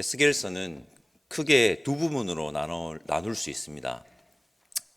에스겔서는 크게 두 부분으로 나눌 수 있습니다.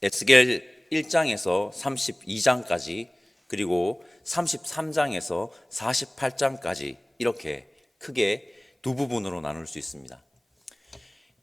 에스겔 1장에서 32장까지 그리고 33장에서 48장까지 이렇게 크게 두 부분으로 나눌 수 있습니다.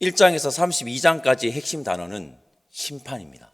1장에서 32장까지의 핵심 단어는 심판입니다.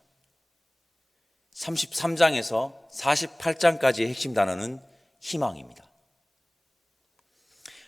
33장에서 48장까지의 핵심 단어는 희망입니다.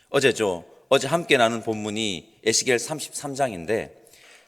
어제죠. 어제 함께 나눈 본문이 에스겔 33장인데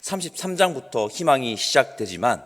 33장부터 희망이 시작되지만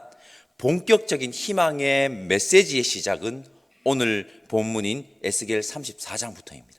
본격적인 희망의 메시지의 시작은 오늘 본문인 에스겔 34장부터입니다.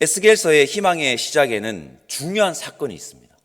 에스겔서의 희망의 시작에는 중요한 사건이 있습니다.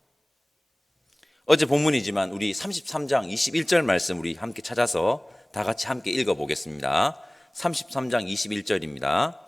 어제 본문이지만 우리 33장 21절 말씀 우리 함께 찾아서 다 같이 함께 읽어 보겠습니다. 33장 21절입니다.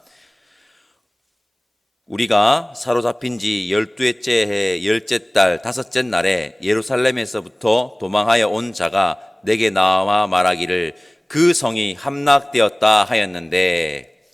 우리가 사로잡힌 지 열두째 해 열째 달 다섯째 날에 예루살렘에서부터 도망하여 온 자가 내게 나와 말하기를 그 성이 함락되었다 하였는데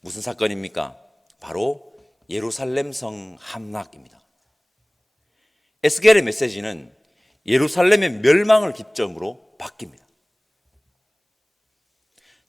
무슨 사건입니까? 바로 예루살렘 성 함락입니다. 에스겔의 메시지는 예루살렘의 멸망을 기점으로 바뀝니다.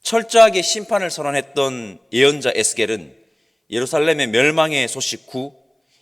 철저하게 심판을 선언했던 예언자 에스겔은 예루살렘의 멸망의 소식 후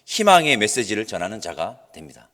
희망의 메시지를 전하는 자가 됩니다.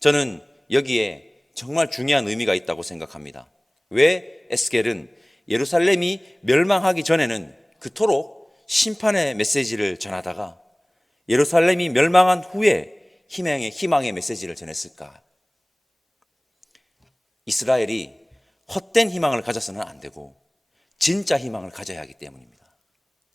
저는 여기에 정말 중요한 의미가 있다고 생각합니다. 왜 에스겔은 예루살렘이 멸망하기 전에는 그토록 심판의 메시지를 전하다가 예루살렘이 멸망한 후에 희망의 희망의 메시지를 전했을까? 이스라엘이 헛된 희망을 가져서는 안 되고 진짜 희망을 가져야 하기 때문입니다.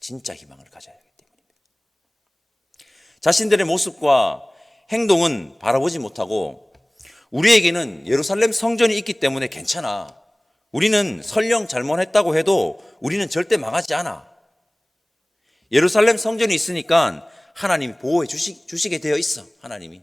진짜 희망을 가져야 하기 때문입니다. 자신들의 모습과 행동은 바라보지 못하고 우리에게는 예루살렘 성전이 있기 때문에 괜찮아. 우리는 설령 잘못했다고 해도 우리는 절대 망하지 않아. 예루살렘 성전이 있으니까 하나님이 보호해 주시, 주시게 되어 있어. 하나님이.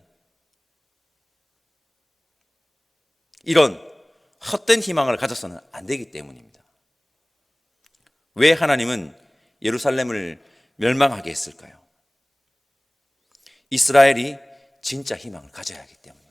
이런 헛된 희망을 가져서는 안 되기 때문입니다. 왜 하나님은 예루살렘을 멸망하게 했을까요? 이스라엘이 진짜 희망을 가져야 하기 때문입니다.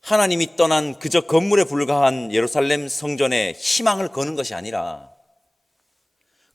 하나님이 떠난 그저 건물에 불과한 예루살렘 성전에 희망을 거는 것이 아니라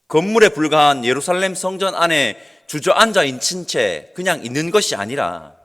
건물에 불과한 예루살렘 성전 안에 주저앉아 있는 채 그냥 있는 것이 아니라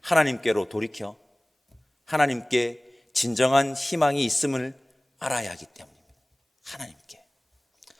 하나님께로 돌이켜 하나님께 진정한 희망이 있음을 알아야 하기 때문입니다. 하나님께.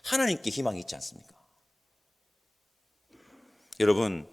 하나님께 희망이 있지 않습니까? 여러분,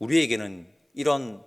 우리에게는 이런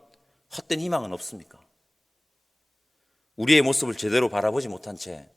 헛된 희망은 없습니까? 우리의 모습을 제대로 바라보지 못한 채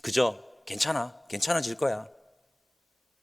그저 괜찮아, 괜찮아질 거야.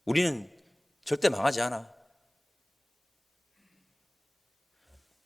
우리는 절대 망하지 않아.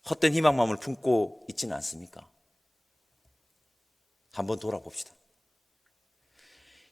헛된 희망 마음을 품고 있지는 않습니까? 한번 돌아봅시다.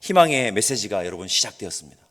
희망의 메시지가 여러분 시작되었습니다.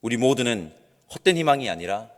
우리 모두는 헛된 희망이 아니라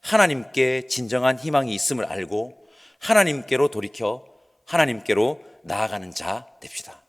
하나님께 진정한 희망이 있음을 알고 하나님께로 돌이켜 하나님께로 나아가는 자 됩시다.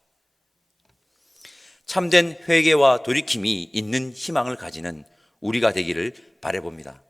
참된 회개와 돌이킴이 있는 희망을 가지는 우리가 되기를 바래봅니다.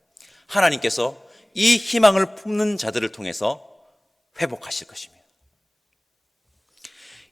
하나님께서 이 희망을 품는 자들을 통해서 회복하실 것입니다.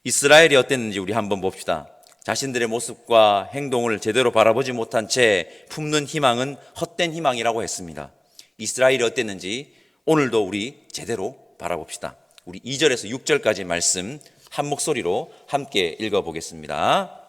이스라엘이 어땠는지 우리 한번 봅시다. 자신들의 모습과 행동을 제대로 바라보지 못한 채 품는 희망은 헛된 희망이라고 했습니다. 이스라엘이 어땠는지 오늘도 우리 제대로 바라봅시다. 우리 2절에서 6절까지 말씀 한 목소리로 함께 읽어보겠습니다.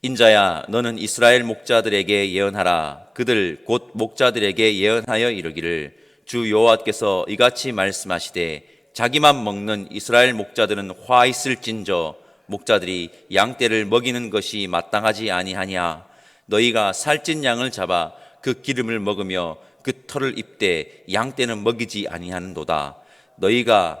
인자야 너는 이스라엘 목자들에게 예언하라 그들 곧 목자들에게 예언하여 이르기를 주 여호와께서 이같이 말씀하시되 자기만 먹는 이스라엘 목자들은 화 있을진저 목자들이 양떼를 먹이는 것이 마땅하지 아니하냐? 너희가 살찐 양을 잡아 그 기름을 먹으며 그 털을 입되 양떼는 먹이지 아니하는도다. 너희가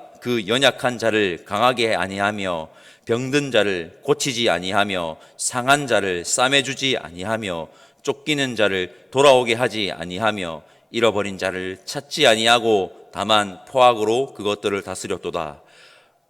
그 연약한 자를 강하게 아니하며 병든 자를 고치지 아니하며 상한 자를 싸매 주지 아니하며 쫓기는 자를 돌아오게 하지 아니하며 잃어버린 자를 찾지 아니하고 다만 포악으로 그것들을 다스렸도다.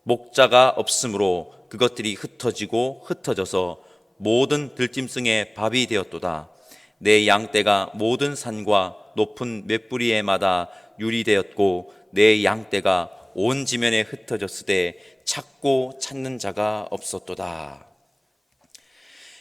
목자가 없으므로 그것들이 흩어지고 흩어져서 모든 들짐승의 밥이 되었도다. 내 양떼가 모든 산과 높은 몇 뿌리에마다 유리 되었고 내 양떼가 온 지면에 흩어졌으되 찾고 찾는 자가 없었도다.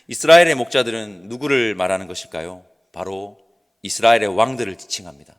이스라엘의 목자들은 누구를 말하는 것일까요? 바로 이스라엘의 왕들을 지칭합니다.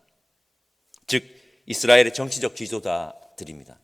즉 이스라엘의 정치적 지도자들입니다.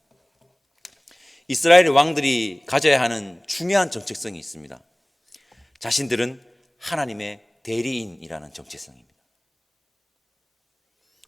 이스라엘의 왕들이 가져야 하는 중요한 정체성이 있습니다. 자신들은 하나님의 대리인이라는 정체성입니다.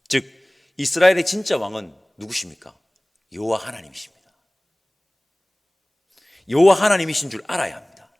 즉 이스라엘의 진짜 왕은 누구십니까? 여호와 하나님이십니다. 여호와 하나님이신 줄 알아야 합니다.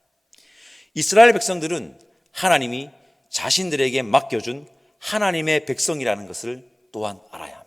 이스라엘 백성들은 하나님이 자신들에게 맡겨준 하나님의 백성이라는 것을 또한 알아야 합니다.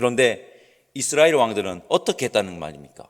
그런데 이스라엘 왕들은 어떻게 했다는 말입니까?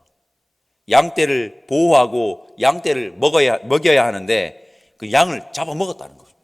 양떼를 보호하고 양떼를 먹어야, 먹여야 하는데 그 양을 잡아 먹었다는 거죠.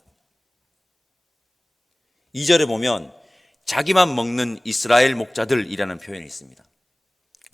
2절에 보면 자기만 먹는 이스라엘 목자들이라는 표현이 있습니다.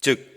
즉,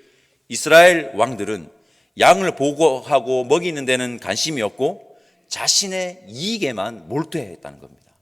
이스라엘 왕들은 양을 보호하고 먹이는 데는 관심이 없고 자신의 이익에만 몰두했다는 겁니다.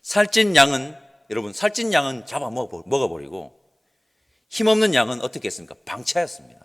살찐 양은 여러분 살찐 양은 잡아 먹어버리고 힘없는 양은 어떻게 했습니까? 방치하였습니다.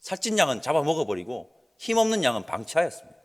살찐 양은 잡아 먹어버리고 힘없는 양은 방치하였습니다.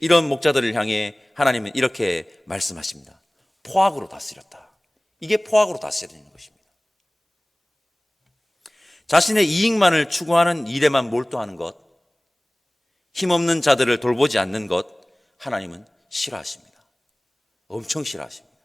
이런 목자들을 향해 하나님은 이렇게 말씀하십니다. 포악으로 다스렸다. 이게 포악으로 다스려야 되는 것입니다. 자신의 이익만을 추구하는 일에만 몰두하는 것, 힘없는 자들을 돌보지 않는 것, 하나님은 싫어하십니다. 엄청 싫어하십니다.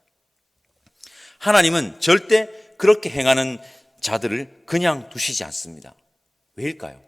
하나님은 절대 그렇게 행하는 자들을 그냥 두시지 않습니다. 왜일까요?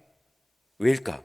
왜일까?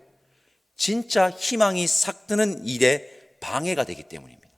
진짜 희망이 삭드는 일에 방해가 되기 때문입니다.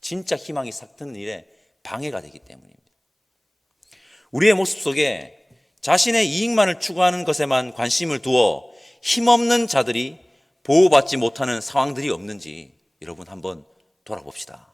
진짜 희망이 삭드는 일에 방해가 되기 때문입니다. 우리의 모습 속에 자신의 이익만을 추구하는 것에만 관심을 두어 힘없는 자들이 보호받지 못하는 상황들이 없는지 여러분 한번 돌아봅시다.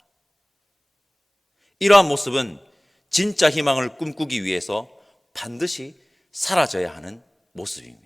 이러한 모습은 진짜 희망을 꿈꾸기 위해서 반드시 사라져야 하는 모습입니다.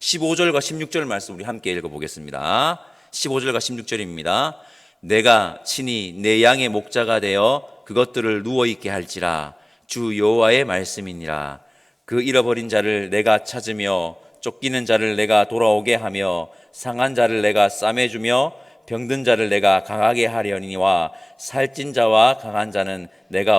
15절과 16절 말씀 우리 함께 읽어보겠습니다. 15절과 16절입니다. 내가 친히 내 양의 목자가 되어 그것들을 누워있게 할지라 주 여호와의 말씀이니라 그 잃어버린 자를 내가 찾으며 쫓기는 자를 내가 돌아오게 하며 상한 자를 내가 싸매주며 병든 자를 내가 강하게 하려니와 살찐 자와 강한 자는 내가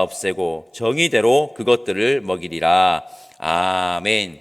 없애고 정의대로 그것들을 먹이리라. 아멘.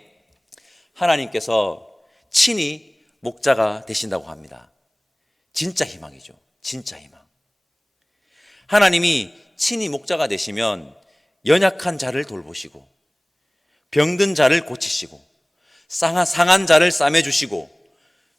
하나님께서 친히 목자가 되신다고 합니다. 진짜 희망이죠. 진짜 희망. 하나님이 친히 목자가 되시면 연약한 자를 돌보시고 병든 자를 고치시고 상한 자를 싸매주시고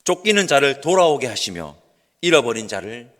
쫓기는 자를 돌아오게 하시며 잃어버린 자를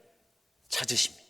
찾으십니다.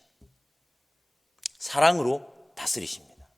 사랑으로 다스리십니다.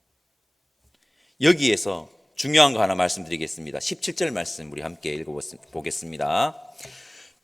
여기에서 중요한 거 하나 말씀드리겠습니다. 17절 말씀 우리 함께 읽어보겠습니다.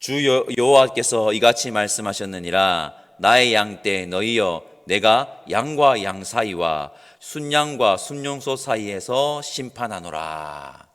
주 여 호와께서 이같이 말씀하셨느니라 나의 양떼 너희여 내가 양과 양 사이와 순양과 순용소 사이에서 심판하노라.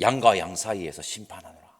양과 양 사이에서 심판하노라.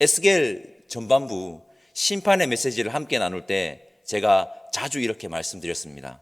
에스겔 전반부 심판의 메시지를 함께 나눌 때 제가 자주 이렇게 말씀드렸습니다.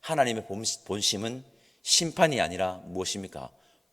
하나님의 본심은 심판이 아니라 무엇입니까?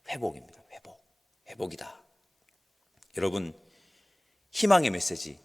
회복입니다. 회복. 회복이다. 여러분, 희망의 메시지.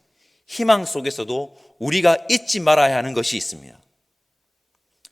희망 속에서도 우리가 잊지 말아야 하는 것이 있습니다.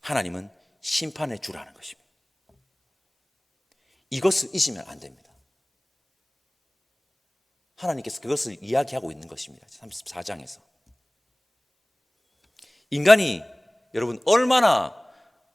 하나님은 심판의 주라는 것입니다. 이것을 잊으면 안 됩니다. 하나님께서 그것을 이야기하고 있는 것입니다. 34장에서. 인간이 여러분 얼마나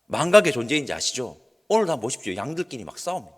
망각의 존재인지 아시죠? 오늘도 한번 보십시오. 양들끼리 막 싸웁니다.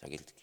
자기들끼리.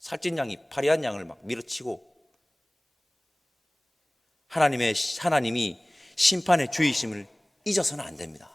살찐 양이 파리한 양을 막 밀어치고 하나님의 하나님이 심판의 주의심을 잊어서는 안 됩니다.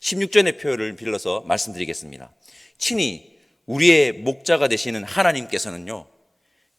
16절의 표현을 빌려서 말씀드리겠습니다. 친히 우리의 목자가 되시는 하나님께서는요,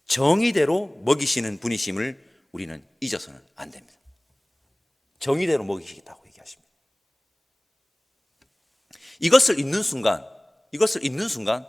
정의대로 먹이시는 분이심을 우리는 잊어서는 안 됩니다. 정의대로 먹이시겠다고 얘기하십니다. 이것을 잊는 순간, 이것을 잊는 순간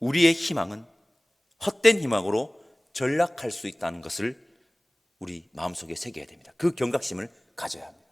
우리의 희망은 헛된 희망으로 전락할 수 있다는 것을 우리 마음속에 새겨야 됩니다. 그 경각심을 가져야 합니다.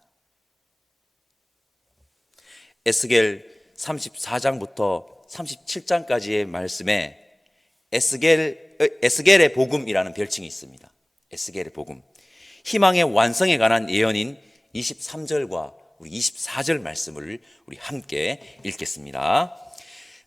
에스겔 34장부터 37장까지의 말씀에 에스겔, 어, 에스겔의 복음이라는 별칭이 있습니다. 에스겔의 복음. 희망의 완성에 관한 예언인 23절과 우리 24절 말씀을 우리 함께 읽겠습니다.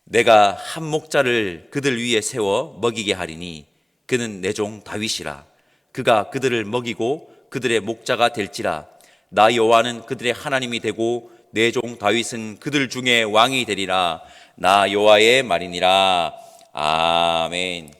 내가 한 목자를 그들 위에 세워 먹이게 하리니 그는 내 종 다윗이라 그가 그들을 먹이고 그들의 목자가 될지라 나 여호와는 그들의 하나님이 되고 내 종 다윗은 그들 중에 왕이 되리라 나 여호와의 말이니라 아멘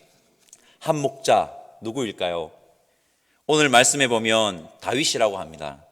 한 목자 누구일까요? 오늘 말씀해 보면 다윗이라고 합니다.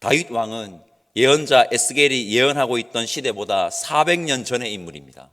다윗 왕은 예언자 에스겔이 예언하고 있던 시대보다 400년 전의 인물입니다.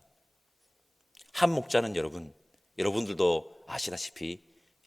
한 목자는 여러분, 여러분들도 아시다시피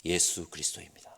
예수 그리스도입니다.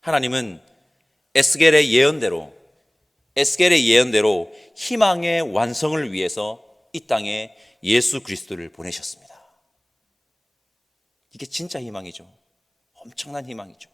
하나님은 에스겔의 예언대로 에스겔의 예언대로 희망의 완성을 위해서 이 땅에 예수 그리스도를 보내셨습니다. 이게 진짜 희망이죠. 엄청난 희망이죠.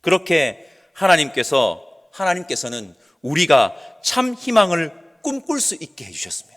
그렇게 하나님께서 하나님께서는 우리가 참 희망을 꿈꿀 수 있게 해 주셨습니다.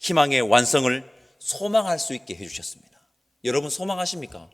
희망의 완성을 소망할 수 있게 해 주셨습니다. 여러분 소망하십니까?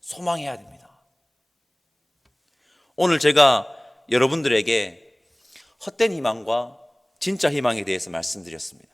소망해야 됩니다. 오늘 제가 여러분들에게 헛된 희망과 진짜 희망에 대해서 말씀드렸습니다.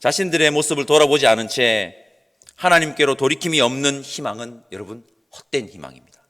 자신들의 모습을 돌아보지 않은 채 하나님께로 돌이킴이 없는 희망은 여러분 헛된 희망입니다.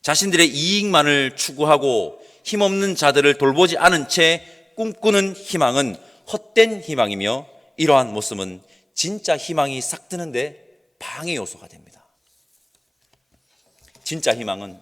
자신들의 이익만을 추구하고 힘없는 자들을 돌보지 않은 채 꿈꾸는 희망은 헛된 희망이며 이러한 모습은 진짜 희망이 싹 트는데 방해 요소가 됩니다. 진짜 희망은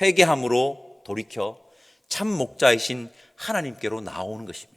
회개함으로 돌이켜 참 목자이신 하나님께로 나오는 것입니다.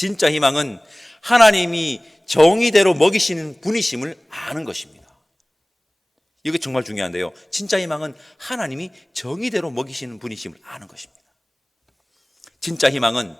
진짜 희망은 하나님이 정의대로 먹이시는 분이심을 아는 것입니다. 이게 정말 중요한데요. 진짜 희망은 하나님이 정의대로 먹이시는 분이심을 아는 것입니다. 진짜 희망은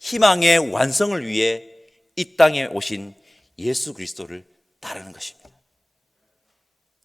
희망의 완성을 위해 이 땅에 오신 예수 그리스도를 따르는 것입니다.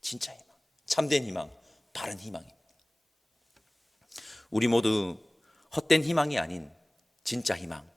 진짜 희망, 참된 희망, 바른 희망입니다. 우리 모두 헛된 희망이 아닌 진짜 희망,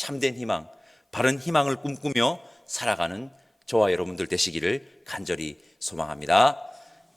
참된 희망, 바른 희망을 꿈꾸며 살아가는 저와 여러분들 되시기를 간절히 소망합니다.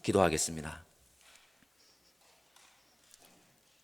기도하겠습니다.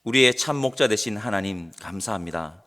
우리의 참 목자 되신 하나님 감사합니다.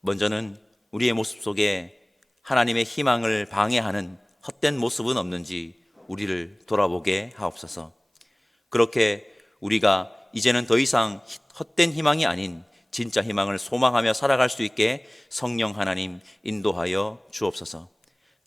먼저는 우리의 모습 속에 하나님의 희망을 방해하는 헛된 모습은 없는지 우리를 돌아보게 하옵소서. 그렇게 우리가 이제는 더 이상 헛된 희망이 아닌 진짜 희망을 소망하며 살아갈 수 있게 성령 하나님 인도하여 주옵소서.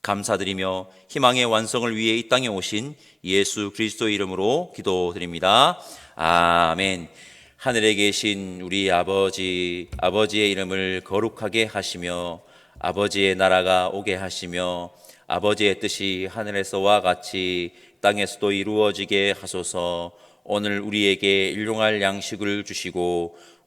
감사드리며 희망의 완성을 위해 이 땅에 오신 예수 그리스도 이름으로 기도드립니다. 아멘. 하늘에 계신 우리 아버지, 아버지의 이름을 거룩하게 하시며 아버지의 나라가 오게 하시며 아버지의 뜻이 하늘에서와 같이 땅에서도 이루어지게 하소서 오늘 우리에게 일용할 양식을 주시고